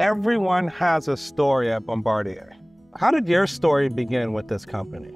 Everyone has a story at Bombardier. How did your story begin with this company?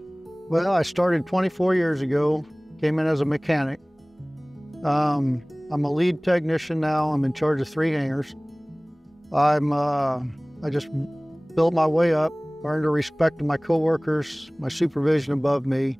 Well, I started 24 years ago, came in as a mechanic. Um, I'm a lead technician now. I'm in charge of three hangars. I'm, uh, I just built my way up, earned the respect of my coworkers, my supervision above me,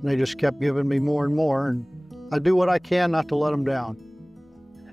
and they just kept giving me more and more. And I do what I can not to let them down.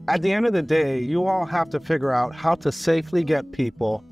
At the end of the day, you all have to figure out how to safely get people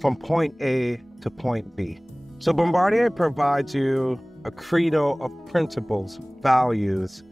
from point A to point B. So Bombardier provides you a credo of principles, values,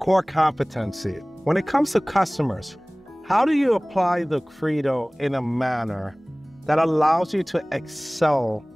core competency. When it comes to customers, how do you apply the credo in a manner that allows you to excel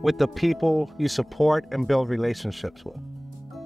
with the people you support and build relationships with?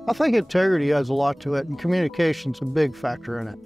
I think integrity has a lot to it, and communication's a big factor in it.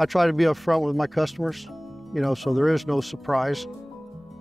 I try to be upfront with my customers, you know, so there is no surprise.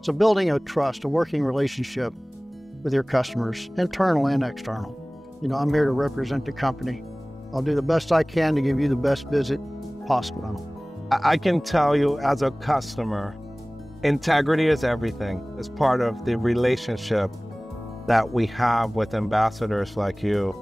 So building a trust, a working relationship with your customers, internal and external. You know, I'm here to represent the company. I'll do the best I can to give you the best visit possible. I can tell you as a customer, integrity is everything. It's part of the relationship that we have with ambassadors like you.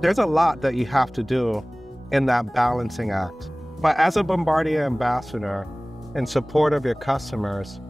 There's a lot that you have to do in that balancing act. But as a Bombardier ambassador in support of your customers,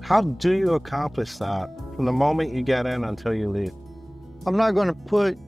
how do you accomplish that from the moment you get in until you leave? I'm not going to put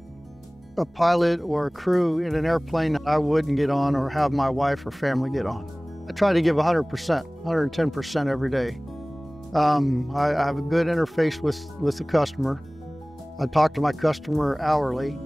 a pilot or a crew in an airplane that I wouldn't get on or have my wife or family get on. I try to give 100%, 110% every day. Um, I, I, have a good interface with, with the customer. I talk to my customer hourly,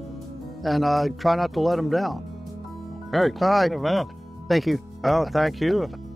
and I try not to let them down. Very cool. All right. Thank you. Oh, thank you.